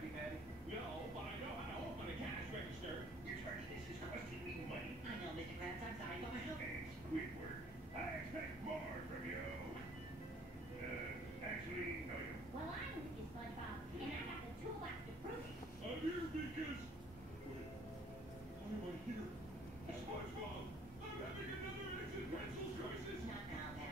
humanity.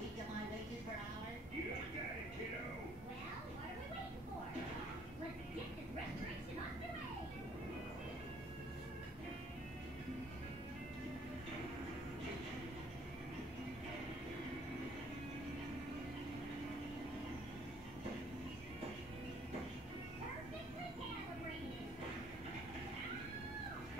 Lot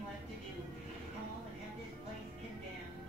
nothing left to do. Call and have this place condemned.